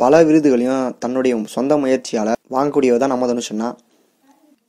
பல விருதுகளையும் தன்னுடைய சொந்த முயற்சியால் வாங்கக்கூடியவர் தான் நம்ம தனுஷன்னா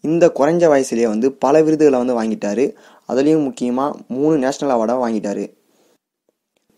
இந்த குறைஞ்ச வயசுலேயே வந்து பல விருதுகளை வந்து வாங்கிட்டாரு அதுலேயும் முக்கியமாக மூணு நேஷ்னல் அவார்டாக வாங்கிட்டாரு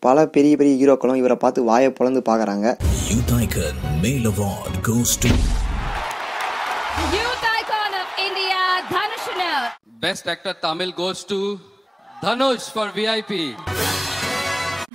பல பெரிய பெரிய ஹீரோக்களும் இவரை பார்த்து வாயை பொழந்து பார்க்குறாங்க Youth Icon Male Award goes to Youth icon of India, Dhanushna. Best actor Tamil goes to Dhanush for VIP.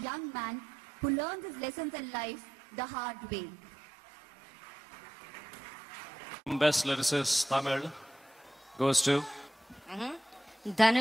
young man who learned his lessons in life the hard way. Best lyricist Tamil goes to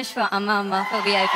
for Amma Amma for VIP.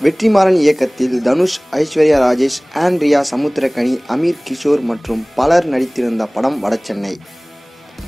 Vetrimaaran இயக்கத்தில் தனுஷ் ஐஸ்வர்யா ராஜேஷ் ஆண்ட்ரியா சமுத்திரகனி அமீர் கிஷோர் மற்றும் பலர் நடித்திருந்த படம் வடசென்னை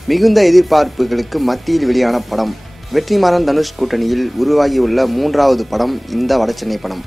மிகுந்த எதிர்பார்ப்புகளுக்கு மத்தியில் வெளியான படம் வெற்றிமாறன் தனுஷ் கூட்டணியில் உருவாகியுள்ள மூன்றாவது படம் இந்த வடசென்னை படம்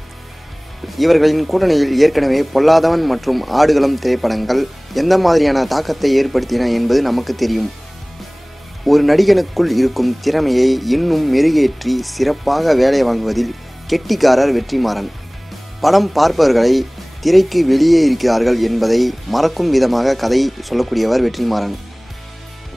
இவர்களின் கூட்டணியில் ஏற்கனவே பொல்லாதவன் மற்றும் ஆடுகளம் திரைப்படங்கள் எந்த மாதிரியான தாக்கத்தை ஏற்படுத்தின என்பது நமக்கு தெரியும். ஒரு நடிகனுக்குள் இருக்கும் திறமையை இன்னும் மெருகேற்றி சிறப்பாக வேலை வாங்குவதில் கெட்டிக்காரர் வெற்றிமாறன். படம் பார்ப்பவர்களை திரைக்கு வெளியே இருக்கிறார்கள் என்பதை மறக்கும் விதமாக கதை சொல்லக்கூடியவர் வெற்றிமாறன்.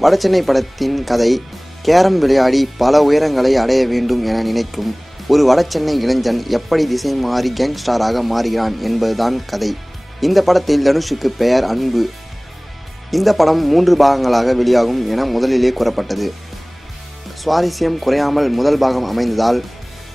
வடசென்னை படத்தின் கதை கேரம் விளையாடி பல உயரங்களை அடைய வேண்டும் என நினைக்கும் ஒரு வடசென்னை இளைஞன் எப்படி திசை மாறி கேங்ஸ்டாராக மாறுகிறான் என்பதுதான் கதை. இந்த படத்தில் தனுஷுக்கு பெயர் அன்பு. இந்த படம் மூன்று பாகங்களாக வெளியாகும் என முதலிலே கூறப்பட்டது. சுவாரஸ்யம் குறையாமல் முதல் பாகம் அமைந்ததால்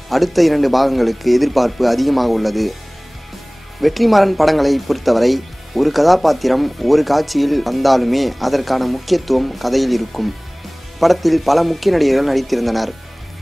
அடுத்த இரண்டு பாகங்களுக்கு எதிர்பார்ப்பு அதிகமாக உள்ளது. வெற்றிமாறன் படங்களை பொறுத்தவரை ஒரு கதாபாத்திரம் ஒரு காட்சியில் வந்தாலுமே அதற்கான முக்கியத்துவம் கதையில் இருக்கும். படத்தில் பல முக்கிய நடிகர்கள் நடித்திருந்தனர்.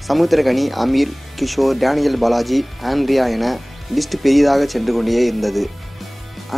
சமுத்திரகனி அமீர் கிஷோர் டேனியல் பாலாஜி ஆண்ட்ரியா என லிஸ்ட் பெரியதாக சென்று கொண்டே இருந்தது.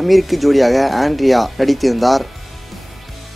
அமீருக்கு ஜோடியாக ஆண்ட்ரியா நடித்திருந்தார்.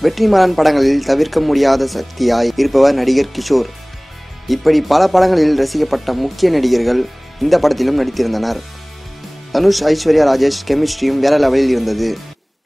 வெற்றிமாறன் படங்களில் தவிர்க்க முடியாத சக்தியாய் இருப்பவர் நடிகர் கிஷோர். இப்படி பல படங்களில் ரசிக்கப்பட்ட முக்கிய நடிகர்கள் இந்த படத்திலும் நடித்திருந்தனர். தனுஷ் ஐஸ்வர்யா ராஜேஷ் கெமிஸ்ட்ரியும் வேற லெவலில் இருந்தது.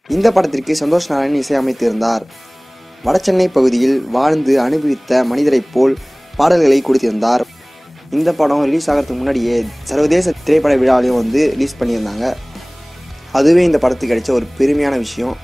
இந்த படத்திற்கு சந்தோஷ் நாராயண் இசையமைத்திருந்தார். வடசென்னை பகுதியில் வாழ்ந்து அனுபவித்த மனிதரைப் போல் பாடல்களை கொடுத்திருந்தார். இந்த படம் ரிலீஸ் ஆகிறதுக்கு முன்னாடியே சர்வதேச திரைப்பட விழாலையும் வந்து ரிலீஸ் பண்ணியிருந்தாங்க. அதுவே இந்த படத்துக்கு கிடைச்ச ஒரு பெருமையான விஷயம்.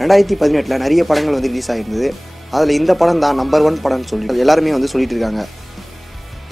ரெண்டாயிரத்தி பதினெட்டில் நிறைய படங்கள் வந்து ரிலீஸ் ஆகிருந்தது அதில் இந்த படம் தான் நம்பர் ஒன் படம்னு சொல்லி எல்லாருமே வந்து சொல்லிட்டு இருக்காங்க.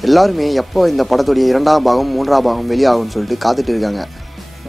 எல்லாருமே எப்போ இந்த படத்துடைய இரண்டாம் பாகம் மூன்றாம் பாகம் வெளியாகும்னு சொல்லிட்டு காத்துட்டு இருக்காங்க.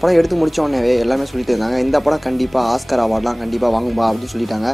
படம் எடுத்து முடிச்ச உடனே எல்லாமே சொல்லிட்டு இருந்தாங்க. இந்த படம் கண்டிப்பாக ஆஸ்கர் அவார்ட்லாம் கண்டிப்பாக வாங்கும்பா அப்படின்னு சொல்லிட்டாங்க.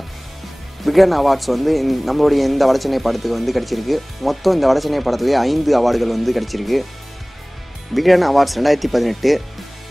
விகடன் அவார்ட்ஸ் வந்து நம்மளுடைய இந்த வடச்சென்னை படத்துக்கு வந்து கிடச்சிருக்கு. மொத்தம் இந்த வடச்சென்னை படத்துலேயே ஐந்து அவார்டுகள் வந்து கிடச்சிருக்கு. விகடன் அவார்ட்ஸ் ரெண்டாயிரத்தி பதினெட்டு.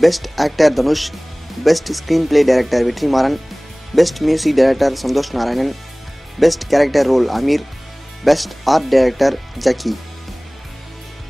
Best actor Dhanush best screen play director Vetrimaaran best music director Santhosh Narayanan best character role Ameer best art director Jacki.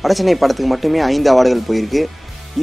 Vada Chennai படத்துக்கு மட்டுமே ஐந்து அவார்டுகள் போயிருக்கு.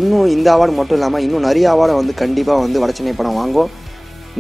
இன்னும் இந்த அவார்டு மட்டும் இல்லாமல் இன்னும் நிறைய அவார்டை வந்து கண்டிப்பாக வந்து வடசென்னை படம் வாங்கும்.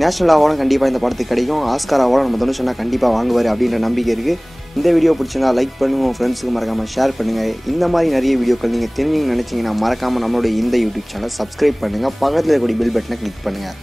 நேஷனல் அவார்டும் கண்டிப்பாக இந்த படத்துக்கு கிடைக்கும். ஆஸ்கார் அவார்டும் நம்ம தனுஷ் கண்டிப்பாக வாங்குவார் அப்படின்ற நம்பிக்கை இருக்குது இந்த வீடியோ பிடிச்சிருந்தா லைக் பண்ணுங்கள் உங்கள் ஃப்ரெண்ட்ஸுக்கு மறக்காமல் ஷேர் பண்ணுங்கள் இந்த மாதிரி நிறைய வீடியோக்கள் நீங்கள் தெரிஞ்சுங்க நினச்சிங்கன்னா மறக்காமல் நம்மளுடைய இந்த யூடியூப் சேனல் சப்ஸ்கிரைப் பண்ணுங்கள் பக்கத்தில் இருக்கக்கூடிய பில் பட்டனை கிளிக் பண்ணுங்கள்